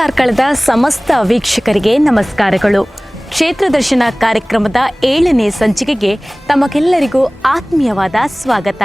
ಕಾರ್ಕಳದ ಸಮಸ್ತ ವೀಕ್ಷಕರಿಗೆ ನಮಸ್ಕಾರಗಳು. ಕ್ಷೇತ್ರ ದರ್ಶನ ಕಾರ್ಯಕ್ರಮದ ಏಳನೇ ಸಂಚಿಕೆಗೆ ತಮಗೆಲ್ಲರಿಗೂ ಆತ್ಮೀಯವಾದ ಸ್ವಾಗತ.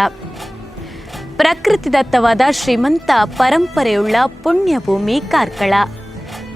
ಪ್ರಕೃತಿದತ್ತವಾದ ಶ್ರೀಮಂತ ಪರಂಪರೆಯುಳ್ಳ ಪುಣ್ಯಭೂಮಿ ಕಾರ್ಕಳ.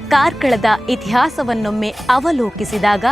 ಕಾರ್ಕಳದ ಇತಿಹಾಸವನ್ನೊಮ್ಮೆ ಅವಲೋಕಿಸಿದಾಗ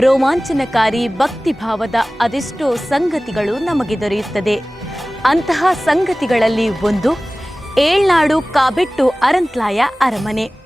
ರೋಮಾಂಚನಕಾರಿ ಭಕ್ತಿಭಾವದ ಅದೆಷ್ಟೋ ಸಂಗತಿಗಳು ನಮಗೆ ದೊರೆಯುತ್ತದೆ. ಅಂತಹ ಸಂಗತಿಗಳಲ್ಲಿ ಒಂದು ಏಳ್ನಾಡು ಕಾಬೆಟ್ಟು ಅರಂತ್ಲಾಯ ಅರಮನೆ.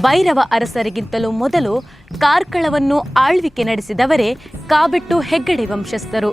ಭೈರವ ಅರಸರಿಗಿಂತಲೂ ಮೊದಲು ಕಾರ್ಕಳವನ್ನು ಆಳ್ವಿಕೆ ನಡೆಸಿದವರೇ ಕಾಬೆಟ್ಟು ಹೆಗ್ಗಡೆ ವಂಶಸ್ಥರು.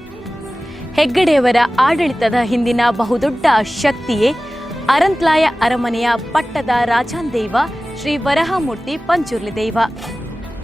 ಹೆಗ್ಗಡೆಯವರ ಆಡಳಿತದ ಹಿಂದಿನ ಬಹುದೊಡ್ಡ ಶಕ್ತಿಯೇ ಅರಂತ್ಲಾಯ ಅರಮನೆಯ ಪಟ್ಟದ ರಾಜಾಂದೇವ ಶ್ರೀ ವರಹಮೂರ್ತಿ ಪಂಚುರ್ಲಿ ದೈವ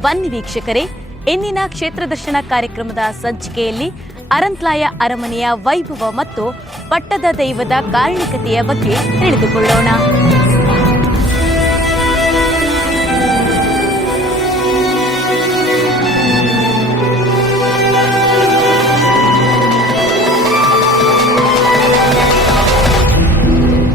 ಬನ್ನಿ ವೀಕ್ಷಕರೇ, ಇಂದಿನ ಕ್ಷೇತ್ರ ದರ್ಶನ ಕಾರ್ಯಕ್ರಮದ ಸಂಚಿಕೆಯಲ್ಲಿ ಅರಂತ್ಲಾಯ ಅರಮನೆಯ ವೈಭವ ಮತ್ತು ಪಟ್ಟದ ದೈವದ ಕಾರಣಿಕತೆಯ ಬಗ್ಗೆ ತಿಳಿದುಕೊಳ್ಳೋಣ.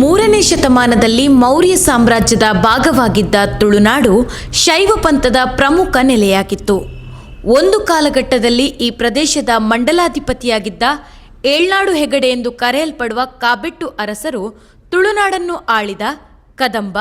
ಮೂರನೇ ಶತಮಾನದಲ್ಲಿ ಮೌರ್ಯ ಸಾಮ್ರಾಜ್ಯದ ಭಾಗವಾಗಿದ್ದ ತುಳುನಾಡು ಶೈವ ಪಂಥದ ಪ್ರಮುಖ ನೆಲೆಯಾಗಿತ್ತು. ಒಂದು ಕಾಲಘಟ್ಟದಲ್ಲಿ ಈ ಪ್ರದೇಶದ ಮಂಡಲಾಧಿಪತಿಯಾಗಿದ್ದ ಏಳ್ನಾಡು ಹೆಗಡೆ ಎಂದು ಕರೆಯಲ್ಪಡುವ ಕಾಬೆಟ್ಟು ಅರಸರು ತುಳುನಾಡನ್ನು ಆಳಿದ ಕದಂಬ,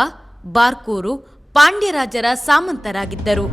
ಬಾರ್ಕೂರು, ಪಾಂಡ್ಯರಾಜರ ಸಾಮಂತರಾಗಿದ್ದರು.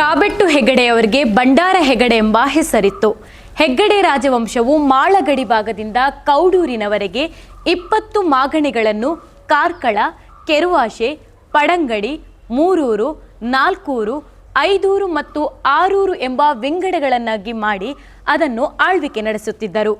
ಕಾಬೆಟ್ಟು ಹೆಗಡೆಯವರಿಗೆ ಬಂಡಾರ ಹೆಗಡೆ ಎಂಬ ಹೆಸರಿತ್ತು. ಹೆಗ್ಗಡೆ ರಾಜವಂಶವು ಮಾಳಗಡಿ ಭಾಗದಿಂದ ಕೌಡೂರಿನವರೆಗೆ ಇಪ್ಪತ್ತು ಮಾಗಣಿಗಳನ್ನು ಕಾರ್ಕಳ, ಕೆರುವಾಶೆ, ಪಡಂಗಡಿ, ಮೂರೂರು, ನಾಲ್ಕೂರು, ಐದೂರು ಮತ್ತು ಆರೂರು ಎಂಬ ವಿಂಗಡಗಳನ್ನಾಗಿ ಮಾಡಿ ಅದನ್ನು ಆಳ್ವಿಕೆ ನಡೆಸುತ್ತಿದ್ದರು.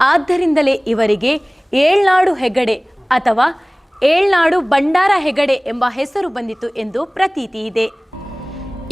ಆದ್ದರಿಂದಲೇ ಇವರಿಗೆ ಏಳ್ನಾಡು ಹೆಗಡೆ ಅಥವಾ ಏಳ್ನಾಡು ಬಂಡಾರ ಹೆಗಡೆ ಎಂಬ ಹೆಸರು ಬಂದಿತು ಎಂದು ಪ್ರತೀತಿ ಇದೆ.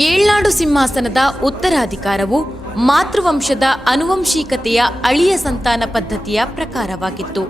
ಏಳ್ನಾಡು ಸಿಂಹಾಸನದ ಉತ್ತರಾಧಿಕಾರವು ಮಾತೃವಂಶದ ಅನುವಂಶಿಕತೆಯ ಅಳಿಯ ಸಂತಾನ ಪದ್ಧತಿಯ ಪ್ರಕಾರವಾಗಿತ್ತು.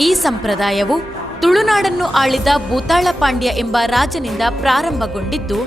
ಈ ಸಂಪ್ರದಾಯವು ತುಳುನಾಡನ್ನು ಆಳಿದ ಭೂತಾಳ ಪಾಂಡ್ಯ ಎಂಬ ರಾಜನಿಂದ ಪ್ರಾರಂಭಗೊಂಡಿದ್ದು,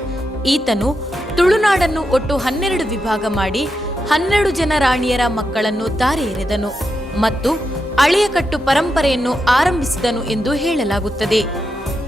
ಈತನು ತುಳುನಾಡನ್ನು ಒಟ್ಟು ಹನ್ನೆರಡು ವಿಭಾಗ ಮಾಡಿ ಹನ್ನೆರಡು ಜನ ರಾಣಿಯರ ಮಕ್ಕಳನ್ನು ದಾರೆ ಎರೆದನು ಮತ್ತು ಅಳೆಯಕಟ್ಟು ಪರಂಪರೆಯನ್ನು ಆರಂಭಿಸಿದನು ಎಂದು ಹೇಳಲಾಗುತ್ತದೆ.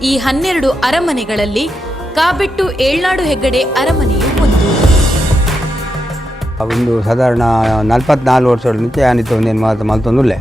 ಈ ಹನ್ನೆರಡು ಅರಮನೆಗಳಲ್ಲಿ ಕಾಬೆಟ್ಟು ಏಳ್ನಾಡು ಹೆಗ್ಗಡೆ ಅರಮನೆಯು ಒಂದು ಸಾಧಾರಣ ನಲ್ಪತ್ನಾಲ್ಕು ವರ್ಷದ ಮುಂಚೆ ಆನಿತ್ತು ಒಂದೇನು ಮಾತು ಮಲ್ತೊಂದುಲ್ಲೆ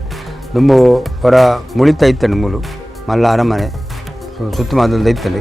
ದುಂಬು ಹೊರ ಮುಳಿತ ಇತ್ತು ಮೂಲು ಮಲ್ಲ ಅರಮನೆ, ಸು- ಸುತ್ತಮುತ್ತಲು ಇತ್ತಂಡು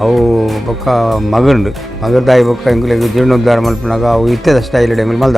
ಅವು ಬೊಕ್ಕ ಮಗಂಡು ತಾಯಿ ಬೊಕ್ಕ ಎಂಗುಲೆಗ್ ಜೀರ್ಣೋದ್ಧಾರ ಮಲ್ಪನಾಗ ಅವು ಇತ್ತದ ಸ್ಟೈಲ್ ಡೈಮಲ್ಲಿ ಮಲ್ದ.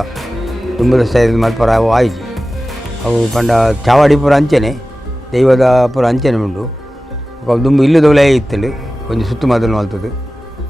ದುಂಬದ ಸ್ಟೈಲ್ ಮಲ್ಪರ ಅವು ಆಯ್ತು. ಅವು ಪಂಡ ಚಾವಾಡಿಪುರ ಅಂಚೆನೆ ದೈವದ ಪುರ ಅಂಚೆನೆ ಉಂಡು ದುಂಬು ಇಲ್ಲದವಲೇ ಇತ್ತಂಡು ಕೊಂಚ ಸುತ್ತಮುತ್ತಲು ಮಲ್ತದು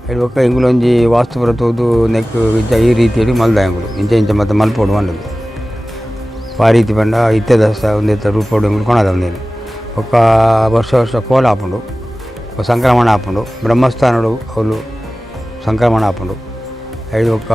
ಹೇಳ್ಬೇಕ ಎಂಗುಲು ಒಂಜಿ ವಾಸ್ತುಪುರ ತೋದು ನೆಕ್ ಇಜ್ಜ ಈ ರೀತಿಯಲ್ಲಿ ಮಲ್ದ ಎಂಗುಲು ಇಂಚ ಇಂಚ ಮತ್ತೆ ಮಲ್ಪೋಡು ಮಂಡದು ಆ ರೀತಿ ಪಂಡ ಇತ್ಯದ ಒಂದಿತ್ತ ರೂಪೋಡು ಎಂಗುಲು ಕೊಣದ ಒಂದೇನು ಒಕ್ಕ ವರ್ಷ ವರ್ಷ ಕೋಲ ಹಾಪುಂಡು ಸಂಕ್ರಮಣ ಹಾಪುಂಡು, ಬ್ರಹ್ಮಸ್ಥಾನಡು ಅವಳು ಸಂಕ್ರಮಣ ಹಾಪುಂಡು. ಐದು ಒಕ್ಕ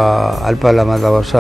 ಅಲ್ಪ ಅಲ್ಲ ಮತ್ತು ವರ್ಷ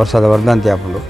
ವರ್ಷದ ವರ್ಧಂತಿ ಹಾಪುಂಡು.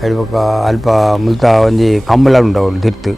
ಹೇಳ್ಬೇಕ ಅಲ್ಪ ಮುಲ್ತ ಒಂಜಿ ಕಂಬಳ ಉಂಡು ಅವಳು ತಿರ್ತು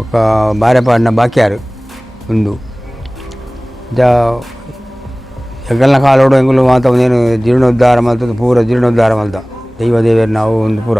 ಒಕ್ಕ ಬಾರೆ ಪಾಡಿನ ಬಾಕ್ಯಾರು ಉಂಡು. ಹೆಗಲ್ನ ಕಾಲೋಡು ಹೆಂಗಲು ಮಾತಾ ಒಂದೇನು ಜೀರ್ಣೋದ್ಧಾರ ಮಲ್ತದ್ದು ಪೂರ ಜೀರ್ಣೋದ್ಧಾರ ಮಲ್ತ ದೈವ ದೇವರು ನಾವು ಒಂದು ಪೂರ.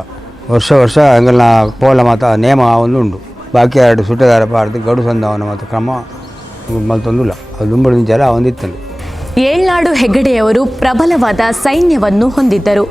ವರ್ಷ ವರ್ಷ ಹೆಂಗಲ್ನ ಪೋಲ ಮಾತ ನೇಮ ಒಂದು ಉಂಡು ಬಾಕಿ ಎರಡು ಸುಟ್ಟದಾರ ಪಾಡ್ದು ಗಡು ಸಂಧಾವನ ಮತ್ತು ಕ್ರಮ ಮಲ್ತೊಂದಿಲ್ಲ. ಅದು ದುಂಬಳ ನಿಂಚಾರ ಒಂದಿತ್ತಲ್ಲಿ. ಏಳ್ನಾಡು ಹೆಗ್ಗಡೆಯವರು ಪ್ರಬಲವಾದ ಸೈನ್ಯವನ್ನು ಹೊಂದಿದ್ದರು.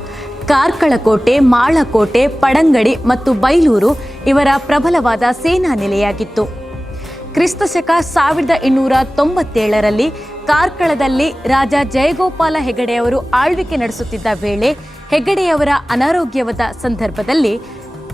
ಕಾರ್ಕಳ ಕೋಟೆ ಮಾಳಕೋಟೆ, ಪಡಂಗಡಿ ಮತ್ತು ಬೈಲೂರು ಇವರ ಪ್ರಬಲವಾದ ಸೇನಾ ನೆಲೆಯಾಗಿತ್ತು. ಕ್ರಿಸ್ತಶಕ ಸಾವಿರದ ಇನ್ನೂರ ತೊಂಬತ್ತೇಳರಲ್ಲಿ ಕಾರ್ಕಳದಲ್ಲಿ ರಾಜ ಜಯಗೋಪಾಲ ಹೆಗಡೆಯವರು ಆಳ್ವಿಕೆ ನಡೆಸುತ್ತಿದ್ದ ವೇಳೆ ಹೆಗಡೆಯವರ ಅನಾರೋಗ್ಯವದ ಸಂದರ್ಭದಲ್ಲಿ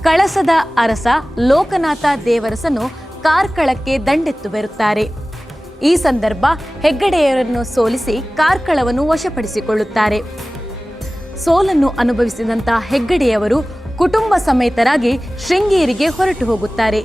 ಕಳಸದ ಅರಸ ಲೋಕನಾಥ ದೇವರಸನು ಕಾರ್ಕಳಕ್ಕೆ ದಂಡೆತ್ತು ಬರುತ್ತಾರೆ. ಈ ಸಂದರ್ಭ ಹೆಗ್ಗಡೆಯರನ್ನು ಸೋಲಿಸಿ ಕಾರ್ಕಳವನ್ನು ವಶಪಡಿಸಿಕೊಳ್ಳುತ್ತಾರೆ. ಸೋಲನ್ನು ಅನುಭವಿಸಿದಂತ ಹೆಗ್ಗಡೆಯವರು ಕುಟುಂಬ ಸಮೇತರಾಗಿ ಶೃಂಗೇರಿಗೆ ಹೊರಟು ಹೋಗುತ್ತಾರೆ.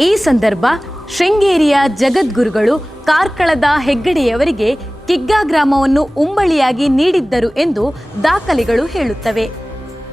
ಈ ಸಂದರ್ಭ ಶೃಂಗೇರಿಯ ಜಗದ್ಗುರುಗಳು ಕಾರ್ಕಳದ ಹೆಗ್ಗಡೆಯವರಿಗೆ ಕಿಗ್ಗಾ ಗ್ರಾಮವನ್ನು ಉಂಬಳಿಯಾಗಿ ನೀಡಿದ್ದರು ಎಂದು ದಾಖಲೆಗಳು ಹೇಳುತ್ತವೆ.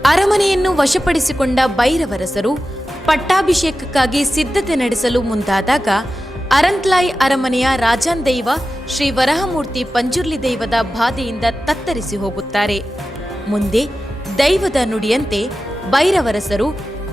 ಅರಮನೆಯನ್ನು ವಶಪಡಿಸಿಕೊಂಡ ಬೈರವರಸರು ಪಟ್ಟಾಭಿಷೇಕಕ್ಕಾಗಿ ಸಿದ್ಧತೆ ನಡೆಸಲು ಮುಂದಾದಾಗ ಅರಂತ್ಲಾಯ್ ಅರಮನೆಯ ರಾಜಾನ್ ದೈವ ಶ್ರೀ ವರಹಮೂರ್ತಿ ಪಂಜುರ್ಲಿ ದೈವದ ಬಾಧೆಯಿಂದ ತತ್ತರಿಸಿ ಹೋಗುತ್ತಾರೆ. ಮುಂದೆ ದೈವದ ನುಡಿಯಂತೆ ಬೈರವರಸರು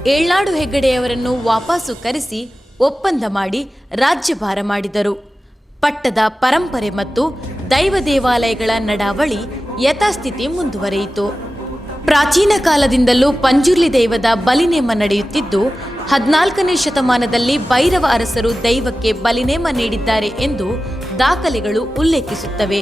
ಏಳ್ನಾಡು ಹೆಗ್ಗಡೆಯವರನ್ನು ವಾಪಸ್ಸು ಕರೆಸಿ ಒಪ್ಪಂದ ಮಾಡಿ ರಾಜ್ಯಭಾರ ಮಾಡಿದರು. ಪಟ್ಟದ ಪರಂಪರೆ ಮತ್ತು ದೈವ ದೇವಾಲಯಗಳ ನಡಾವಳಿ ಯಥಾಸ್ಥಿತಿ ಮುಂದುವರೆಯಿತು. ಪ್ರಾಚೀನ ಕಾಲದಿಂದಲೂ ಪಂಜುರ್ಲಿ ದೈವದ ಬಲಿನೇಮ ನಡೆಯುತ್ತಿದ್ದು, ಹದಿನಾಲ್ಕನೇ ಶತಮಾನದಲ್ಲಿ ಭೈರವ ಅರಸರು ದೈವಕ್ಕೆ ಬಲಿನೇಮ ನೀಡಿದ್ದಾರೆ ಎಂದು ದಾಖಲೆಗಳು ಉಲ್ಲೇಖಿಸುತ್ತವೆ.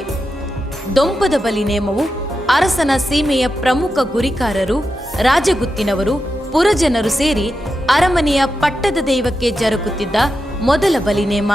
ದೊಂಪದ ಬಲಿ ನೇಮವು ಅರಸನ ಸೀಮೆಯ ಪ್ರಮುಖ ಗುರಿಕಾರರು, ರಾಜಗುತ್ತಿನವರು, ಪುರಜನರು ಸೇರಿ ಅರಮನೆಯ ಪಟ್ಟದ ದೈವಕ್ಕೆ ಜರುಗುತ್ತಿದ್ದ ಮೊದಲ ಬಲಿನೇಮ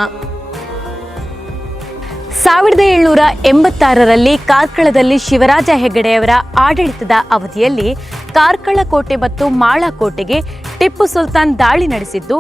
ಸಾವಿರದ ಏಳ್ನೂರ ಎಂಬತ್ತಾರರಲ್ಲಿ ಕಾರ್ಕಳದಲ್ಲಿ ಶಿವರಾಜ ಹೆಗಡೆಯವರ ಆಡಳಿತದ ಅವಧಿಯಲ್ಲಿ ಕಾರ್ಕಳ ಕೋಟೆ ಮತ್ತು ಮಾಳ ಕೋಟೆಗೆ ಟಿಪ್ಪು ಸುಲ್ತಾನ್ ದಾಳಿ ನಡೆಸಿದ್ದು,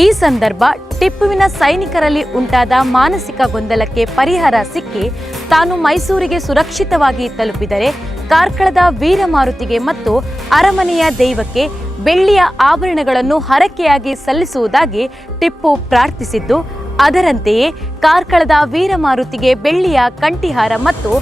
ಈ ಸಂದರ್ಭ ಟಿಪ್ಪುವಿನ ಸೈನಿಕರಲ್ಲಿ ಉಂಟಾದ ಮಾನಸಿಕ ಗೊಂದಲಕ್ಕೆ ಪರಿಹಾರ ಸಿಕ್ಕಿ ತಾನು ಮೈಸೂರಿಗೆ ಸುರಕ್ಷಿತವಾಗಿ ತಲುಪಿದರೆ ಕಾರ್ಕಳದ ವೀರಮಾರುತಿಗೆ ಮತ್ತು ಅರಮನೆಯ ದೈವಕ್ಕೆ ಬೆಳ್ಳಿಯ ಆಭರಣಗಳನ್ನು ಹರಕೆಯಾಗಿ ಸಲ್ಲಿಸುವುದಾಗಿ ಟಿಪ್ಪು ಪ್ರಾರ್ಥಿಸಿದ್ದು, ಅದರಂತೆಯೇ ಕಾರ್ಕಳದ ವೀರಮಾರುತಿಗೆ ಬೆಳ್ಳಿಯ ಕಂಠಿಹಾರ ಮತ್ತು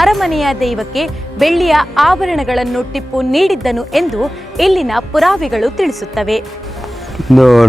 ಅರಮನೆಯ ದೈವಕ್ಕೆ ಬೆಳ್ಳಿಯ ಆಭರಣಗಳನ್ನು ಟಿಪ್ಪು ನೀಡಿದ್ದನು ಎಂದು ಇಲ್ಲಿನ ಪುರಾವೆಗಳು ತಿಳಿಸುತ್ತವೆ.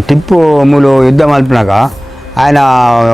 ಟಿಪ್ಪು ಮೂಲು ಯುದ್ಧ ಮಲ್ಪನಾಗ ಆಯನ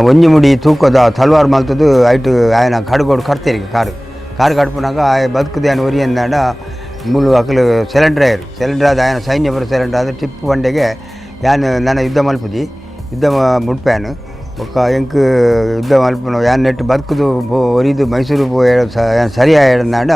ಒಂಜಿ ಮುಡಿ ತೂಕದ ತಲ್ವಾರ್ ಮಲ್ತದ್ದು ಐಟು ಆಯನ ಕಡುಗೋಡು ಕರ್ತೀರಿ ಕಾರು. ಕಾರು ಕಡ್ಪನಾಗ ಆಯ ಬದುಕದೆ ಏನು ಒರಿ ಮೂಲು ಅಕಲು ಸಿಲಿಂಡರ್ ಆಯ್ರು. ಸಿಲಿಂಡರ್ ಆದ ಆಯನ ಸೈನ್ಯ ಬರೋ ಸಿಲಿಂಡರ್ ಆದ ಟಿಪ್ಪು ಬಂಡೆಗೆ ಯಾನು ನನ್ನ ಯುದ್ಧ ಮಲ್ಪದಿ, ಯುದ್ಧ ಮುಡ್ಪ್ಯಾನು. ಒಕ್ಕ ಎಂಕ್ ಯುದ್ಧ ಮಲ್ಪನು ಯಾನ್ ನೆಟ್ಟು ಬದುಕುದು ಒರಿದು ಮೈಸೂರು ಪೋ ಸರಿ ಆಯ್ಡಂದಾಂಡ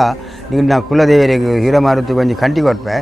ನಿಂಗೆ ನಾ ಕುಲದೇವರಿಗೆ ಹೀರಮಾರುತಿ ಕೊಂಚ ಕಂಟಿ ಕೊಟ್ಪೆ.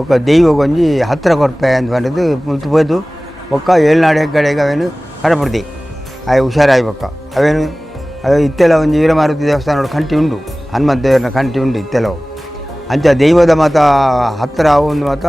ಒಕ್ಕ ದೈವ ಕೊಂಜಿ ಹತ್ತಿರ ಕೊಡ್ಪೆ ಅಂತ ಬಂದದ್ದು ಮುಂತು ಹೋಯ್ತು. ಒಕ್ಕ ಏಳ್ನಾಡು ಹೆಗ್ಗಡೆಗೆ ಅವೇನು ಕಡಪಡ್ತಿ ಆಯ್, ಹುಷಾರಾಯ್ ಒಕ್ಕ ಅವೇನು ಅದು ಇತ್ತೆಲ್ಲ ಒಂದು ವೀರಮಾರುತಿ ದೇವಸ್ಥಾನ ಕಂಟಿ ಉಂಡು. ಹನುಮಂತ ದೇವರನ್ನ ಕಂಟಿ ಉಂಡು ಇತ್ತೆಲ್ಲವು ಅಂಚ ದೈವದ ಮಾತ ಹತ್ತಿರ ಒಂದು ಮಾತ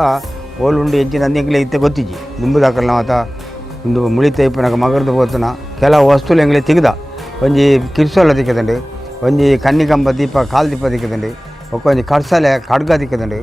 ಓಲ್ ಉಂಡು ಹೆಚ್ಚಿನ ಅಂದಿಂಗ್ಲೆ ಇತ್ತೆ ಗೊತ್ತಿಜ್ಜಿ. ದುಂಬುದಾಕಲ್ನ ಮಾತ ಒಂದು ಮುಳಿತ ಇಪ್ಪನಾಗ ಮಗರ್ದು ಹೋತನ ಕೆಲವು ವಸ್ತುಲು ಎಂಗ್ಲೆ ತೆಗ್ದ ಒಂಜಿ ಕಿರ್ಸೋಲ ತಿಕ್ಕದಂಡು ಒಂಜಿ ಕನ್ನಿಕಂಬ ದೀಪ ಕಾಲು ದೀಪ ತಿಕ್ಕದಂಡು ಒಕ್ಕ ಒಂಜಿ ಕಡ್ಸಲೆ ಖಡ್ಗ ತಿಕ್ಕದಂಡು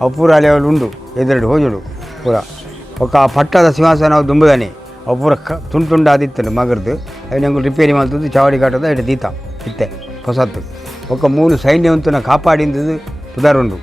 ಅವು ಪೂರ ಅಲ್ಲಿ ಅವಳು ಉಂಡು ಎದುರುಡು ಹೋಜುಡು ಪೂರ ಒಕ್ಕ ಪಟ್ಟದ ಸಿಂಹಾಸನ ಅವು ದುಂಬುದಾನೆ ಅವು ಪೂರ ಕ ತುಂಡು ತುಂಡು ಆದಿತ್ತಂಡು ಮಗರ್ದು ಅವು ನಂಗೆ ರಿಪೇರಿ ಮಾಡ್ತದ್ದು ಚಾವಡಿ ಕಾಟದ ಇಟ್ಟು ದೀತ ಇತ್ತೆ ಹೊಸತ್ತು ಒಕ್ಕ ಮೂಲು ಸೈನ್ಯ ಉಂಟು ಕಾಪಾಡಿಂದದು ಪುದಾರುಂಡು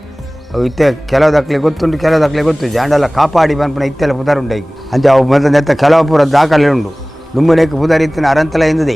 ಅವು ಇತ್ತೆ, ಕೆಲವು ದಾಖಲೆ ಗೊತ್ತುಂಟು, ಕೆಲವು ದಾಖಲೆ ಗೊತ್ತು ಜಾಂಡಲ ಕಾಪಾಡಿ ಬಂದ್ಪನ ಇತ್ತೆಲ್ಲ ಪುದಾರುಂಡು ಈಗ. ಅಂಚ ಅವು ಮೊದಲು ನೆತ್ತ ಕೆಲವು ಪೂರ ದಾಖಲೆ ಉಂಡು ದುಮ್ಮನೇಕ ಪುದಾರಿ ಇತ್ತಿನ ಅರಂತಲ ಎಂದಿದೆ.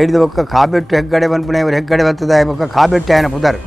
ಐದು ಬೊಕ್ಕ ಕಾಬೆಟ್ಟು ಹೆಗ್ಗಡೆ ಬಂದ್ಪನ ಇವರು ಹೆಗ್ಗಡೆ ಬರ್ತದ ಬೊಕ್ಕ ಕಾಬೆಟ್ಟು ಆಯನ ಪುದಾರ್.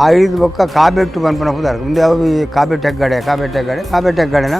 ಆ ಐದು ಬೊಕ್ಕ ಕಾಬೆಟ್ಟು ಬಂದ್ಪನ ಪುದಾರ್. ಮುಂದೆ ಅವು ಕಾಬೆಟ್ಟು ಹೆಗ್ಗಡೆ ಕಾಬೆಟ್ಟು ಹೆಗ್ಗಡೆ, ಕಾಬೆಟ್ಟು ಹೆಗ್ಗಡೆನ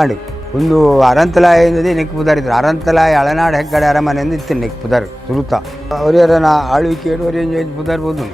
ಆಡಿ. ಒಂದು ಅರಂತಲಾಯ ಎಂದಿದೆ ನೆಕ್ ಪುದಾರಿದ್ರು. ಅರಂತಲಾಯ ಅಳನಾಡು ಹೆಗ್ಗಡೆ ಅರಮನೆಯಿಂದ ಇತ್ತು ನೆಕ್ ಪುದಾರ್. ಸುರುತ ಅವರಿಯರನ ಆಳ್ವಿಕೆ ಅವರಿಗೆ ಪುದಾರ್ ಬೋದು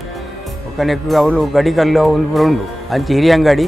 ಕಣಕ್ಕೆ ಅವಳು ಗಡಿಕಲ್ಲು ಒಂದು ಉಂಡು ಅಂಚಿ ಹಿರಿಯಂಗಡಿ,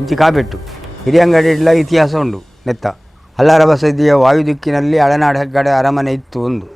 ಇಂಚಿ ಕಾಪೆಟ್ಟು ಹಿರಿಯಂಗಡಿಲ್ಲ ಇತಿಹಾಸ ಉಂಡು ನೆತ್ತ. ಅಲ್ಲಾರ ಬಸದಿಯ ವಾಯು ದಿಕ್ಕಿನಲ್ಲಿ ಹಳನಾಡ ಹೆಗ್ಗಡೆ ಅರಮನೆ ಇತ್ತು ಒಂದು.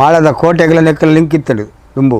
ಮಾಳದ ಕೋಟೆಗಳ ನೆಕ್ಕಲು ಲಿಂಕ್ ಇತ್ತಳು ತುಂಬು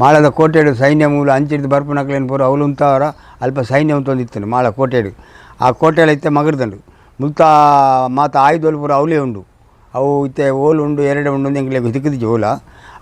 ಮಾಳದ ಕೋಟೆಡು ಸೈನ್ಯ ಮೂಲ ಅಂಚಿಡಿದು ಬರ್ಪು ನಕಲೇನು ಪೂರ ಅವಳು ಅಲ್ಪ ಸೈನ್ಯ ತಂದಿತ್ತನು ಮಾಳ ಕೋಟೆಡು. ಆ ಕೋಟೆಗಳ ಇತ್ತೆ ಮಗರ್ದಂಡು. ಮುಲ್ತಾ ಮಾತ ಆಯ್ದೋಲ್ ಪೂರ ಅವಲೇ ಉಂಡು. ಅವು ಇತ್ತೆ ಓಲು ಉಂಡು, ಎರಡು ಉಂಡು ಎಂಗ್ಲೇ ಬಿದಿಕ್ಕಿದ್ದು ಜೋಲ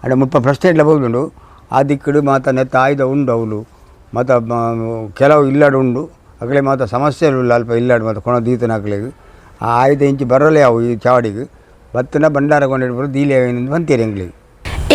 ಅಂಡ್ ಮುಲ್ಪ ಫ್ರಸ್ಟ್ರೇಟ್ಲ ಬೋದುಂಡು. ಆ ದಿಕ್ಕಡು ಮಾತ ನೆತ್ತ ಆಯ್ದ ಉಂಡು ಅವಳು ಮತ್ತು ಕೆಲವು ಇಲ್ಲಾಡು ಉಂಡು. ಅಗಲೇ ಮಾತ ಸಮಸ್ಯೆ ಇಲ್ಲ, ಅಲ್ಪ ಇಲ್ಲಾಡು ಮತ್ತು ಕೊಣ ದೀತನ ಆ ಆಯ್ದ ಇಂಚು ಬರಲೇ ಅವು ಈ ಚಾವಡಿಗೆ ಬತ್ತನ ಭಂಡಾರ ಕೊಂಡಿಡ್ಬರು ದೀಲೆ ಬಂತೀರಿ ಎಂಗ್ಲಿಗೆ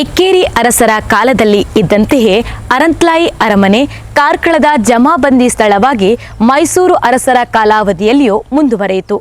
ಎಕ್ಕೇರಿ ಅರಸರ ಕಾಲದಲ್ಲಿ ಇದ್ದಂತೆಯೇ ಅರಂತ್ಲಾಯಿ ಅರಮನೆ ಕಾರ್ಕಳದ ಜಮಾಬಂದಿ ಸ್ಥಳವಾಗಿ ಮೈಸೂರು ಅರಸರ ಕಾಲಾವಧಿಯಲ್ಲಿಯೂ ಮುಂದುವರೆಯಿತು.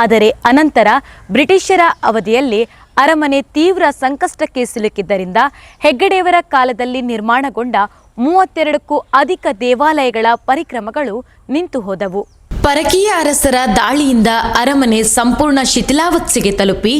ಆದರೆ ಅನಂತರ ಬ್ರಿಟಿಷರ ಅವಧಿಯಲ್ಲಿ ಅರಮನೆ ತೀವ್ರ ಸಂಕಷ್ಟಕ್ಕೆ ಸಿಲುಕಿದ್ದರಿಂದ ಹೆಗ್ಗಡೆಯವರ ಕಾಲದಲ್ಲಿ ನಿರ್ಮಾಣಗೊಂಡ ಮೂವತ್ತೆರಡಕ್ಕೂ ಅಧಿಕ ದೇವಾಲಯಗಳ ಪರಿಕ್ರಮಗಳು ನಿಂತು ಹೋದವು. ಪರಕೀಯ ಅರಸರ ದಾಳಿಯಿಂದ ಅರಮನೆ ಸಂಪೂರ್ಣ ಶಿಥಿಲಾವಸ್ಥೆಗೆ ತಲುಪಿ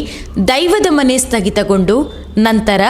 ದೈವದ ಮನೆ ಸ್ಥಗಿತಗೊಂಡು ನಂತರ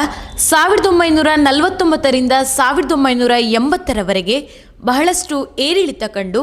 ಸಾವಿರದ ಒಂಬೈನೂರ ನಲವತ್ತೊಂಬತ್ತರಿಂದ ಸಾವಿರದ ಒಂಬೈನೂರ ಎಂಬತ್ತರವರೆಗೆ ಬಹಳಷ್ಟು ಏರಿಳಿತ ಕಂಡು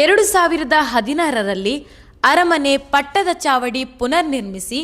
ಎರಡು ಸಾವಿರದ ಹದಿನಾರರಲ್ಲಿ ಅರಮನೆ ಪಟ್ಟದ ಚಾವಡಿ ಪುನರ್ನಿರ್ಮಿಸಿ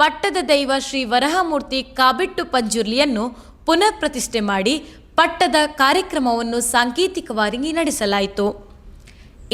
ಪಟ್ಟದ ದೈವ ಶ್ರೀ ವರಹಮೂರ್ತಿ ಕಾಬಿಟ್ಟು ಪಂಜುರ್ಲಿಯನ್ನು ಪುನರ್ ಪ್ರತಿಷ್ಠೆ ಮಾಡಿ ಪಟ್ಟದ ಕಾರ್ಯಕ್ರಮವನ್ನು ಸಾಂಕೇತಿಕವಾಗಿ ನಡೆಸಲಾಯಿತು.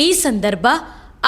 ಈ ಸಂದರ್ಭ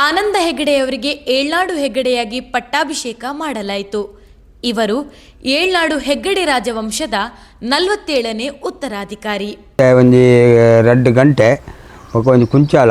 ಆನಂದ ಹೆಗಡೆಯವರಿಗೆ ಏಳ್ನಾಡು ಹೆಗ್ಗಡೆಯಾಗಿ ಪಟ್ಟಾಭಿಷೇಕ ಮಾಡಲಾಯಿತು. ಇವರು ಏಳ್ನಾಡು ಹೆಗ್ಗಡೆ ರಾಜವಂಶದ ನಲವತ್ತೇಳನೇ ಉತ್ತರಾಧಿಕಾರಿ. ಒಂದು ಗಂಟೆ ಒಂದು ಕುಂಚಾಲ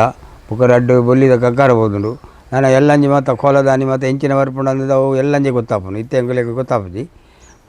ಬೊಲಿದ ಗಗ್ಗಾರ ಹೋದನು. ನಾನು ಎಲ್ಲಂಜಿ ಮಾತ ಕೋಲದಾನಿ ಮಾತ ಎಂಚಿನ ಬರ್ಪುಂಡು ಅಂದದ ಅವು ಎಲ್ಲಂಜಿ ಗೊತ್ತಾಪುಂಡು ಇತ್ತೆ ಎಂಗುಲೆಗ್ ಗೊತ್ತಾಪುಜಿ.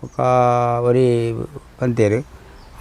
ఒక ಒರಿ ಬಂತೇರು,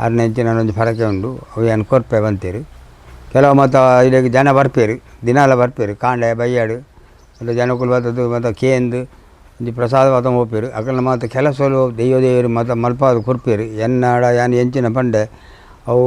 ಆರನೇ ಎಂಚಿನ ಒಂಜಿ ಫರಕೆ ಉಂಡು, ಅವು ಏನು ಕೊರ್ಪೆ ಬಂತೇರು. ಕೆಲವು ಮಾತ ಇಲ್ಲಿಗೆ ಜನ ಬರ್ಪೇರು, ದಿನಾಲ ಬರ್ಪೇರು, ಕಾಂಡೆ ಬಯ್ಯಾಡು ಮತ್ತು ಜನಕುಲು ಬರ್ತದ್ದು ಮತ್ತು ಕೇಂದು, ಒಂಜಿ ಪ್ರಸಾದ ಮಾತ ಹೋಗ್ಪೇರು. ಅಕಲ್ನ ಮಾತ ಕೆಲಸಲು ದೈವ ದೇವರು ಮಾತ ಮಲ್ಪಾದ ಕೊರ್ಪೇರು. ಎನ್ನಾಡ ಯಾನ್ ಎಂಚಿನ ಪಂಡೆ, ಅವು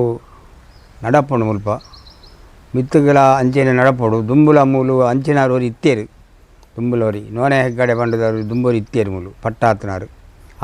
ನಡಪುಂಡು ಮುಲ್ಪ. ಮಿತ್ತುಗಳ ಅಂಚಿನ ನಡಪೋಡು. ದುಂಬುಲ ಮೂಲು ಅಂಚಿನವರು ಇತ್ತೇರು. ದುಂಬುಲವರಿ ನೋನೆ ಹೆಗ್ಗಡೆ ಬಂಡದವರು ದುಂಬೂರು ಇತ್ತೇರು ಮೂಲು. ಪಟ್ಟಾತ್ನಾರು.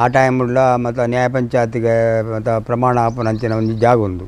ಆ ಟೈಮ್ಲ ಮತ್ತು ನ್ಯಾಯ ಪಂಚಾಯತಿಗೆ ಮತ್ತು ಪ್ರಮಾಣ ಆಪನ ಅಂಚಿನ ಒಂದು ಜಾಗ ಉಂಡು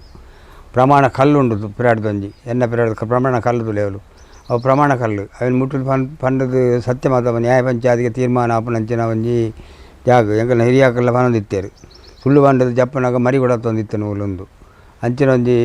ಪ್ರಮಾಣ ಕಲ್ಲು ಉಂಡು ಪಿರಾಡ್ದೊಂಜಿ ಎನ್ನ ಪಿರಾಡ್ ಪ್ರಮಾಣ ಕಲ್ಲು ತುಳೆಯಲು ಅವು ಪ್ರಮಾಣ ಕಲ್ಲು. ಅವನ್ ಮುಟ್ಟು ಪನ್ ಪಂಡದು ಸತ್ಯ ಮಾತ ನ್ಯಾಯ ಪಂಚಾಯತಿಗೆ ತೀರ್ಮಾನ ಆಪನ ಅಂಚಿನ ಒಂಜಿ ಜಾಗ. ಎಂಕಲ್ನ ಹಿರಿಯಾಕಲ್ಲ ಪನೊಂದಿತ್ತೇರು ಸುಳ್ಳು ಬಂಡದ ಜಪ್ಪನಾಗ ಮರಿ ಕೂಡ ತಂದಿತ್ತು ನೂಲೊಂದು. ಅಂಚಿನ ಒಂಜಿ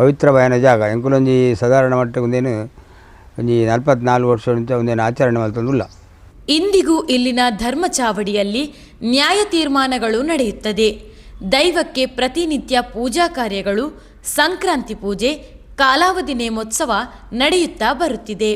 ಪವಿತ್ರವಾಯನ ಜಾಗ. ಎಂಕುಲೊಂಜಿ ಸಾಧಾರಣ ಮಟ್ಟಕ್ಕೆ ಒಂದೇನು ಒಂದು ನಲ್ಪತ್ನಾಲ್ಕು ವರ್ಷ ಅಂತ ಒಂದೇನು ಆಚರಣೆ ಮಾಡ್ತಂದಿಲ್ಲ. ಇಂದಿಗೂ ಇಲ್ಲಿನ ಧರ್ಮ ಚಾವಡಿಯಲ್ಲಿ ನ್ಯಾಯ ತೀರ್ಮಾನಗಳು ನಡೆಯುತ್ತದೆ. ದೈವಕ್ಕೆ ಪ್ರತಿನಿತ್ಯ ಪೂಜಾ ಕಾರ್ಯಗಳು ಸಂಕ್ರಾಂತಿ ಪೂಜೆ ಕಾಲಾವಧಿ ನೇಮೋತ್ಸವ ನಡೆಯುತ್ತಾ ಬರುತ್ತಿದೆ.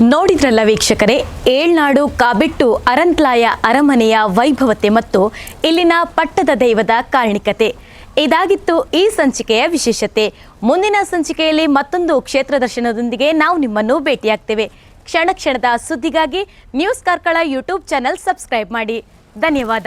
ನೋಡಿದ್ರಲ್ಲ ವೀಕ್ಷಕರೇ ಏಳ್ನಾಡು ಕಾಬಿಟ್ಟು ಅರಂತ್ಲಾಯ ಅರಮನೆಯ ವೈಭವತೆ ಮತ್ತು ಇಲ್ಲಿನ ಪಟ್ಟದ ದೈವದ ಕಾರಣಿಕತೆ. ಇದಾಗಿತ್ತು ಈ ಸಂಚಿಕೆಯ ವಿಶೇಷತೆ. ಮುಂದಿನ ಸಂಚಿಕೆಯಲ್ಲಿ ಮತ್ತೊಂದು ಕ್ಷೇತ್ರ ದರ್ಶನದೊಂದಿಗೆ ನಾವು ನಿಮ್ಮನ್ನು ಭೇಟಿಯಾಗ್ತೇವೆ. ಕ್ಷಣ ಕ್ಷಣದ ಸುದ್ದಿಗಾಗಿ news Karkala YouTube channel subscribe ಮಾಡಿ. ಧನ್ಯವಾದ.